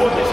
What is